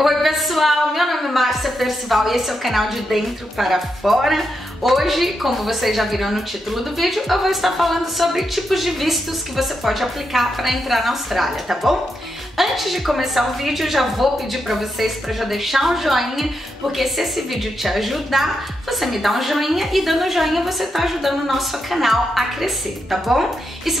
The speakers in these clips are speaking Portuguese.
Oi pessoal, meu nome é Márcia Percival e esse é o canal de Dentro para Fora. Hoje, como vocês já viram no título do vídeo, eu vou estar falando sobre tipos de vistos que você pode aplicar para entrar na Austrália, tá bom? Antes de começar o vídeo, já vou pedir para vocês para já deixar um joinha, porque se esse vídeo te ajudar, você me dá um joinha e dando um joinha você está ajudando o nosso canal a crescer, tá bom? E se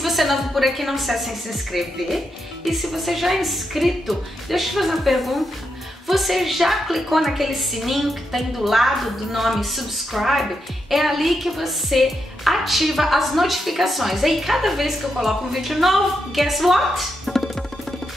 você é novo por aqui, não se esqueça de se inscrever. E se você já é inscrito, deixa eu te fazer uma pergunta. Você já clicou naquele sininho que está do lado do nome subscribe? É ali que você ativa as notificações. Aí cada vez que eu coloco um vídeo novo, guess what?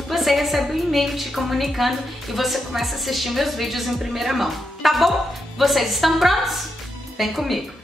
Você recebe um e-mail te comunicando e você começa a assistir meus vídeos em primeira mão. Tá bom? Vocês estão prontos? Vem comigo!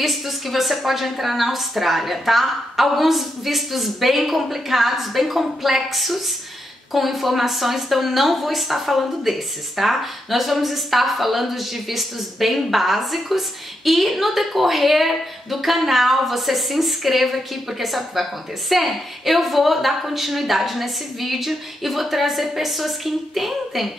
Vistos que você pode entrar na Austrália, tá? Alguns vistos bem complicados, bem complexos, com informações, então não vou estar falando desses, tá? Nós vamos estar falando de vistos bem básicos e no decorrer do canal você se inscreva aqui, porque sabe o que vai acontecer? Eu vou dar continuidade nesse vídeo e vou trazer pessoas que entendem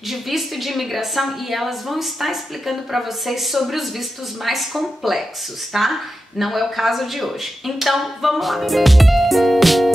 de visto de imigração e elas vão estar explicando para vocês sobre os vistos mais complexos, tá? Não é o caso de hoje. Então, vamos lá. Você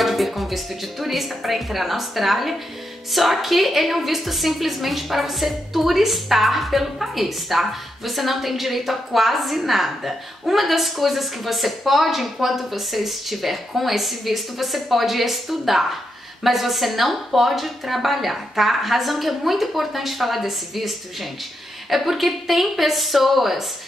pode vir com visto de turista para entrar na Austrália, só que ele é um visto simplesmente para você turistar pelo país, tá? Você não tem direito a quase nada. Uma das coisas que você pode, enquanto você estiver com esse visto, você pode estudar mas você não pode trabalhar, tá? A razão que é muito importante falar desse visto, gente, é porque tem pessoas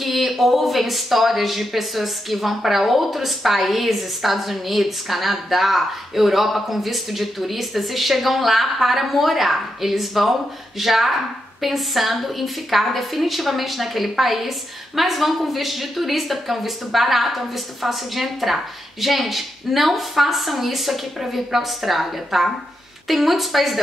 que ouvem histórias de pessoas que vão para outros países, Estados Unidos, Canadá, Europa com visto de turistas e chegam lá para morar. Eles vão já pensando em ficar definitivamente naquele país, mas vão com visto de turista, porque é um visto barato, é um visto fácil de entrar. Gente, não façam isso aqui para vir para a Austrália, tá? Tem muitos países da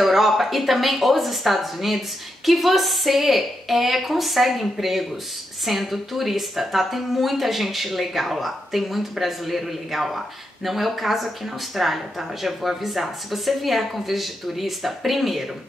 Europa e também os Estados Unidos que você é, consegue empregos sendo turista, tá? Tem muita gente legal lá, tem muito brasileiro legal lá. Não é o caso aqui na Austrália, tá? Já vou avisar. Se você vier com visto de turista, primeiro,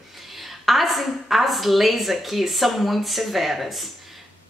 as, as leis aqui são muito severas.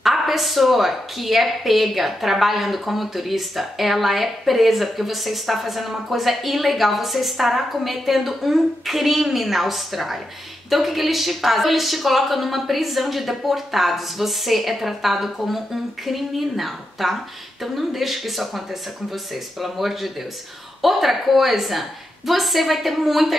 A pessoa que é pega trabalhando como turista, ela é presa porque você está fazendo uma coisa ilegal, você estará cometendo um crime na Austrália. Então o que, que eles te fazem? Eles te colocam numa prisão de deportados, você é tratado como um criminal, tá? Então não deixe que isso aconteça com vocês, pelo amor de Deus. Outra coisa você vai ter muita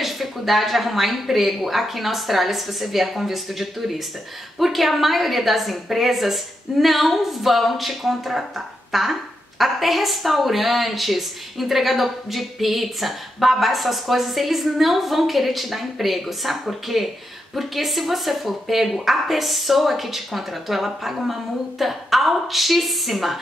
dificuldade de arrumar emprego aqui na Austrália se você vier com visto de turista, porque a maioria das empresas não vão te contratar, tá? Até restaurantes, entregador de pizza, babá, essas coisas, eles não vão querer te dar emprego. Sabe por quê? Porque se você for pego, a pessoa que te contratou, ela paga uma multa altíssima.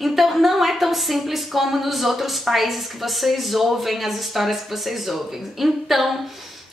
Então não é tão simples como nos outros países que vocês ouvem, as histórias que vocês ouvem. Então,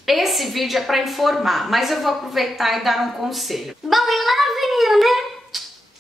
esse vídeo é para informar, mas eu vou aproveitar e dar um conselho. Bom, e lá eu, né?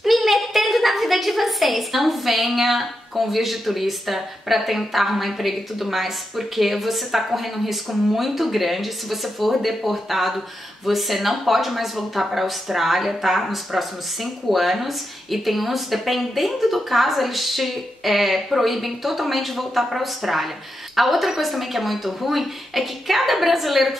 Me metendo na vida de vocês. Não venha com visto de turista para tentar arrumar emprego e tudo mais, porque você está correndo um risco muito grande. Se você for deportado, você não pode mais voltar para a Austrália, tá? Nos próximos cinco anos. E tem uns, dependendo do caso, eles te é, proíbem totalmente de voltar para a Austrália. A outra coisa também que é muito ruim é que cada brasileiro que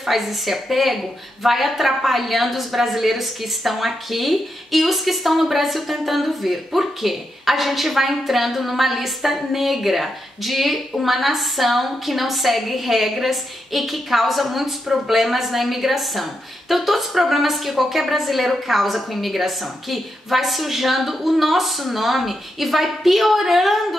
faz esse apego vai atrapalhando os brasileiros que estão aqui e os que estão no Brasil tentando vir. Por quê? A gente vai entrando numa lista negra de uma nação que não segue regras e que causa muitos problemas na imigração. Então, todos os problemas que qualquer brasileiro causa com imigração aqui vai sujando o nosso nome e vai piorando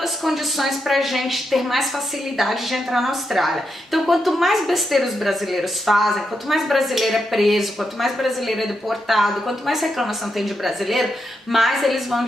as condições para a gente ter mais facilidade de entrar na Austrália. Então, quanto mais besteira os brasileiros fazem, quanto mais brasileiro é preso, quanto mais brasileiro é deportado, quanto mais reclamação tem de brasileiro, mais eles vão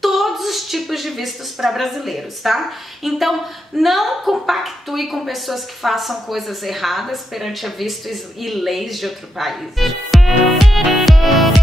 todos os tipos de vistos para brasileiros, tá? Então, não compactue com pessoas que façam coisas erradas perante a vistos e leis de outro país.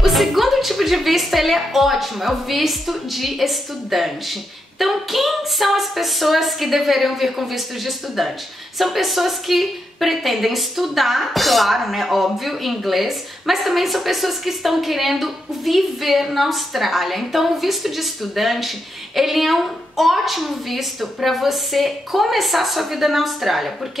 O segundo tipo de visto ele é ótimo, é o visto de estudante. Então, quem são as pessoas que deveriam vir com visto de estudante? São pessoas que pretendem estudar, claro, né, óbvio, inglês, mas também são pessoas que estão querendo viver na Austrália. Então, o visto de estudante, ele é um ótimo visto para você começar sua vida na Austrália, porque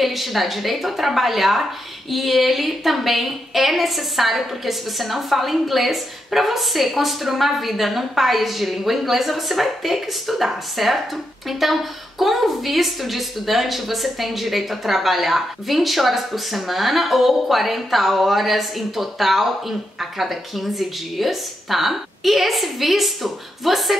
ele te dá direito a trabalhar e ele também é necessário porque se você não fala inglês, para você construir uma vida num país de língua inglesa, você vai ter que estudar, certo? Então, com o visto de estudante, você tem direito a trabalhar 20 horas por semana ou 40 horas em total em, a cada 15 dias, tá? E esse visto, você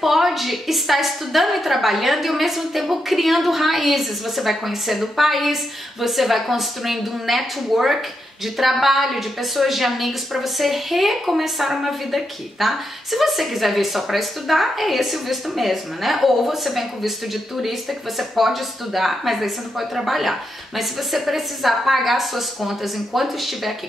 pode estar estudando e trabalhando e ao mesmo tempo criando raízes. Você vai conhecendo o país, você vai construindo um network de trabalho, de pessoas, de amigos, para você recomeçar uma vida aqui, tá? Se você quiser vir só para estudar, é esse o visto mesmo, né? Ou você vem com visto de turista, que você pode estudar, mas aí você não pode trabalhar. Mas se você precisar pagar suas contas enquanto estiver aqui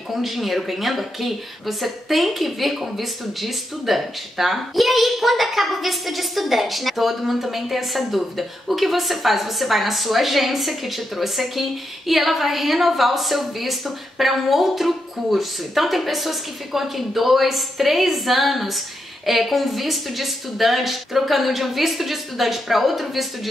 com dinheiro ganhando aqui, você tem que vir com visto de estudante, tá? E aí, quando acaba o visto de estudante, né? Todo mundo também tem essa dúvida. O que você faz? Você vai na sua agência que te trouxe aqui e ela vai renovar o seu visto para um um outro curso. Então tem pessoas que ficam aqui dois, três anos é, com visto de estudante, trocando de um visto de estudante para outro visto de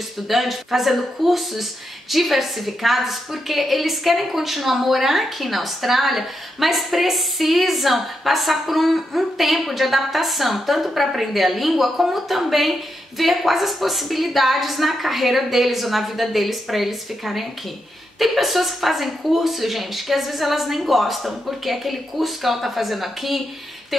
estudante, fazendo cursos diversificados, porque eles querem continuar a morar aqui na Austrália, mas precisam passar por um, um tempo de adaptação, tanto para aprender a língua, como também ver quais as possibilidades na carreira deles ou na vida deles para eles ficarem aqui. Tem pessoas que fazem curso, gente, que às vezes elas nem gostam, porque aquele curso que ela está fazendo aqui tem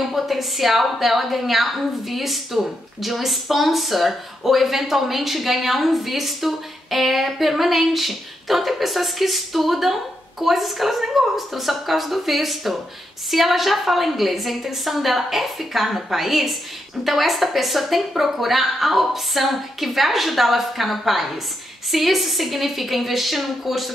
um potencial dela ganhar um visto de um sponsor ou eventualmente ganhar um visto é, permanente. Então tem pessoas que estudam coisas que elas nem gostam, só por causa do visto. Se ela já fala inglês e a intenção dela é ficar no país, então esta pessoa tem que procurar a opção que vai ajudá-la a ficar no país. Se isso significa investir num curso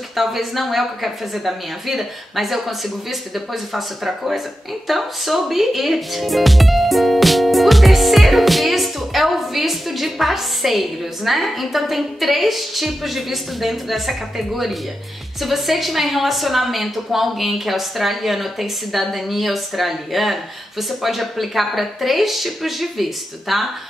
que talvez não é o que eu quero fazer da minha vida, mas eu consigo visto e depois eu faço outra coisa, então so be it. O terceiro visto é o visto de parceiros, né? Então tem três tipos de visto dentro dessa categoria. Se você tiver em relacionamento com alguém que é australiano ou tem cidadania australiana, você pode aplicar para três tipos de visto, tá?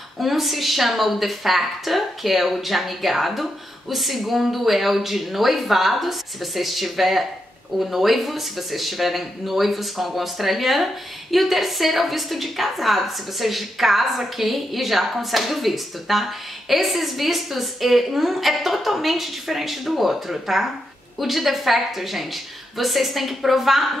Um se chama o de facto, que é o de amigado. O segundo é o de noivados, se você estiver o noivo, se vocês estiverem noivos com algum australiano. E o terceiro é o visto de casado, se você casa aqui e já consegue o visto, tá? Esses vistos, um é totalmente diferente do outro, tá? O de defecto, gente, vocês têm que provar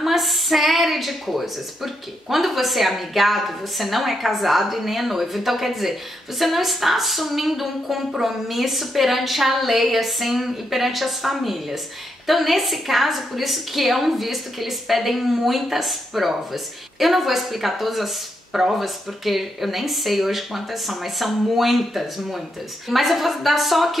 uma série de coisas. Por quê? Quando você é amigado, você não é casado e nem é noivo. Então, quer dizer, você não está assumindo um compromisso perante a lei, assim, e perante as famílias. Então, nesse caso, por isso que é um visto que eles pedem muitas provas. Eu não vou explicar todas as provas, porque eu nem sei hoje quantas são, mas são muitas, muitas. Mas eu vou dar só aqui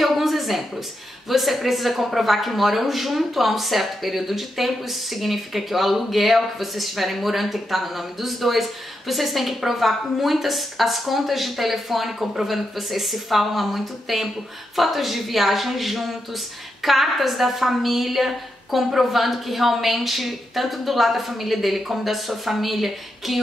alguns exemplos. Você precisa comprovar que moram junto há um certo período de tempo, isso significa que o aluguel que vocês estiverem morando tem que estar no nome dos dois. Vocês têm que provar muitas as contas de telefone, comprovando que vocês se falam há muito tempo, fotos de viagem juntos, cartas da família comprovando que realmente, tanto do lado da família dele como da sua família, que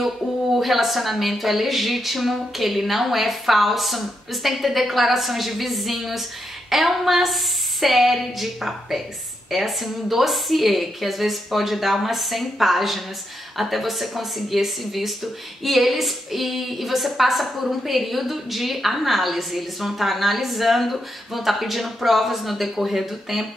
o, relacionamento é legítimo, que ele não é falso. Você tem que ter declarações de vizinhos. É uma série de papéis. É assim um dossiê que às vezes pode dar umas 100 páginas até você conseguir esse visto e eles e, e você passa por um período de análise. Eles vão estar tá analisando, vão estar tá pedindo provas no decorrer do tempo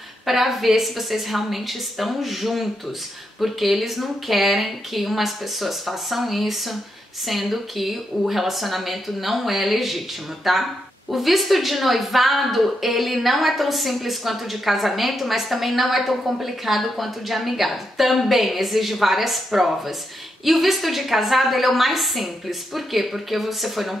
para ver se vocês realmente estão juntos, porque eles não querem que umas pessoas façam isso, sendo que o relacionamento não é legítimo, tá? O visto de noivado, ele não é tão simples quanto o de casamento, mas também não é tão complicado quanto o de amigado. Também exige várias provas. E o visto de casado, ele é o mais simples. Por quê? Porque você foi num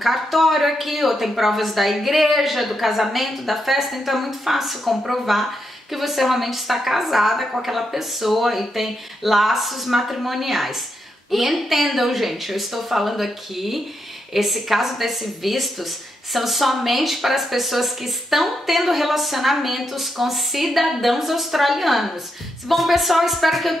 cartório aqui, ou tem provas da igreja, do casamento, da festa, então é muito fácil comprovar que você realmente está casada com aquela pessoa e tem laços matrimoniais. E entendam, gente, eu estou falando aqui, esse caso desse vistos são somente para as pessoas que estão tendo relacionamentos com cidadãos australianos. Bom, pessoal, espero que eu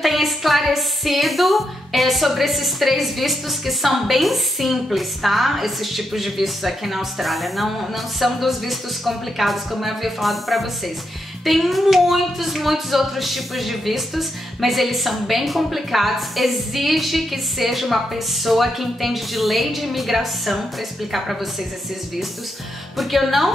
tenha esclarecido é, sobre esses três vistos que são bem simples, tá? Esses tipos de vistos aqui na Austrália. Não, não são dos vistos complicados, como eu havia falado para vocês. Tem muitos, muitos outros tipos de vistos, mas eles são bem complicados. Exige que seja uma pessoa que entende de lei de imigração para explicar para vocês esses vistos, porque eu não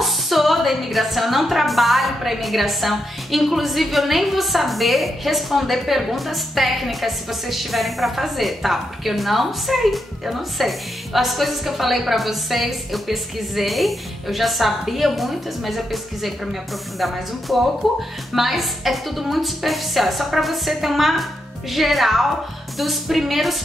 sou da imigração, eu não trabalho para imigração. Inclusive, eu nem vou saber responder perguntas técnicas se vocês tiverem para fazer, tá? Porque eu não sei, eu não sei. As coisas que eu falei para vocês, eu pesquisei, eu já sabia muitas, mas eu pesquisei para me aprofundar mais um pouco pouco, mas é tudo muito superficial. É só para você ter uma geral dos primeiros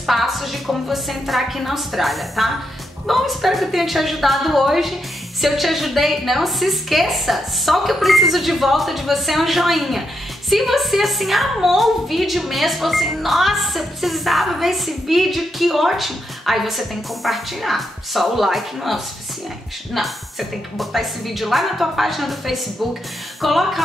passos de como você entrar aqui na Austrália, tá? Bom, espero que eu tenha te ajudado hoje. Se eu te ajudei, não se esqueça, só que eu preciso de volta de você é um joinha. Se você assim amou o vídeo mesmo, assim, nossa, eu precisava ver esse vídeo, que ótimo. Aí você tem que compartilhar. Só o like não é o suficiente. Não, você tem que botar esse vídeo lá na tua página do Facebook, coloca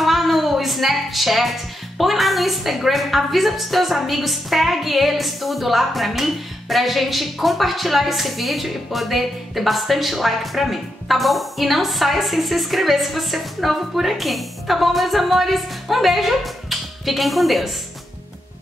lá no Snapchat, põe lá no Instagram, avisa pros teus amigos, tag eles tudo lá pra mim, pra gente compartilhar esse vídeo e poder ter bastante like pra mim, tá bom? E não saia sem se inscrever se você for novo por aqui, tá bom, meus amores? Um beijo, fiquem com Deus.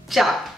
Tchau!